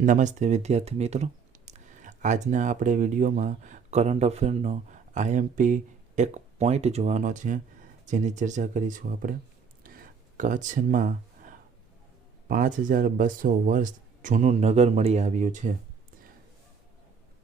નમસ્તે વિદ્યાર્થી મિત્રો. આજના આપણે વિડીયોમાં કરંટ અફેરનો આઈએમપી એક પોઈન્ટ જોવાનો છે, જેની ચર્ચા કરીશું આપણે. કચ્છમાં પાંચ હજાર બસો વર્ષ જૂનું નગર મળી આવ્યું છે.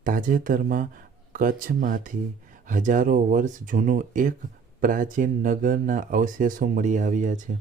તાજેતરમાં કચ્છમાંથી હજારો વર્ષ જૂનું એક પ્રાચીન નગરના અવશેષો મળી આવ્યા છે.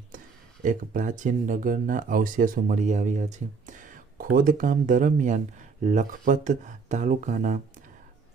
એક પ્રાચીન નગરના અવશેષો મળી આવ્યા છે. ખોદકામ દરમિયાન લખપત તાલુકાના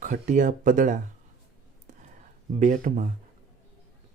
ખટિયાપદડા બેટમાં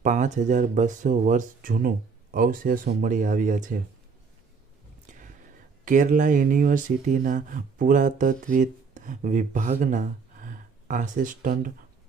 પાંચ હજાર બસો વર્ષ જૂનું અવશેષો મળી આવ્યા છે. કેરલા યુનિવર્સિટીના પુરાતત્વિદ વિભાગના assistant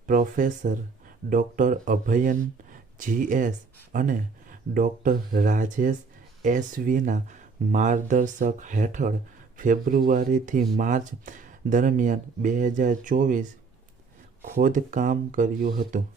professor doctor Abhayan GS અને ડૉક્ટર રાજેશ એસવીના માર્ગદર્શક હેઠળ ફેબ્રુઆરીથી માર્ચ દરમિયાન બે હજાર ચોવીસ ખોદકામ કર્યું હતું.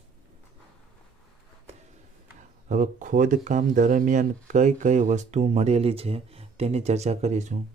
હવે ખોદકામ દરમિયાન કઈ કઈ વસ્તુ મળેલી છે તેની ચર્ચા કરીશું.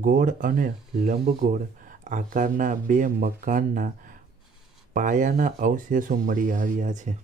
ગોળ અને લંબગોળ આકારના બે મકાનના પાયાના અવશેષો મળી આવ્યા છે.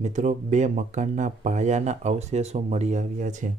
મિત્રો, બે મકાનના પાયાના અવશેષો મળી આવ્યા છે.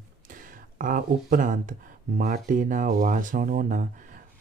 આ ઉપરાંત માટીના વાસણોના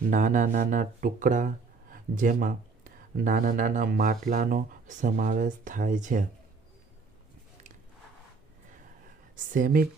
નાના નાના ટુકડા, જેમાં નાના નાના માટલાનો સમાવેશ થાય છે. સેમી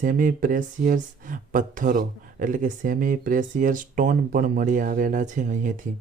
સેમી પ્રેશિયસ પથ્થરો, એટલે કે સેમી પ્રેશિયસ સ્ટોન પણ મળી આવેલા છે અહીંથી.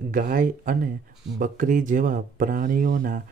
ગાય અને બકરી જેવા પ્રાણીઓના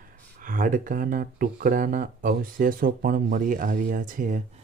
હાડકાના ટુકડાના અવશેષો પણ મળી આવ્યા છે.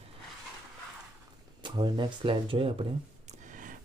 હવે નેક્સ્ટ સ્લાઇડ જોઈએ આપણે.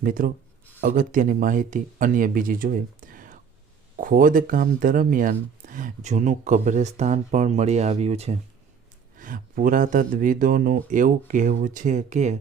મિત્રો, અગત્યની માહિતી અન્ય બીજી જોઈએ. ખોદકામ દરમિયાન જૂનું કબ્રસ્તાન પણ મળી આવ્યું છે. પુરાતત્વવિદોનું એવું કહેવું છે કે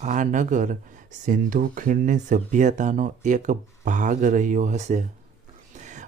આ નગર સિંધુ ખીણની સભ્યતાનો એક ભાગ રહ્યો હશે.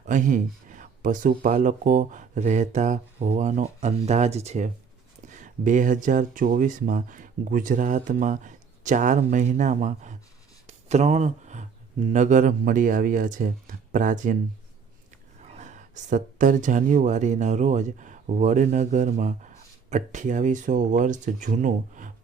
અહીં પશુપાલકો રહેતા હોવાનો અંદાજ છે. બે હજાર ચોવીસમાં ગુજરાતમાં ચાર મહિનામાં ત્રણ નગર મળી આવ્યા છે. પ્રાચીન સત્તર જાન્યુઆરીના રોજ વડનગરમાં અઠ્યાવીસો વર્ષ જૂનું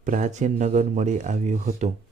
પ્રાચીન નગર મળી આવ્યું હતું.